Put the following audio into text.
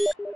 you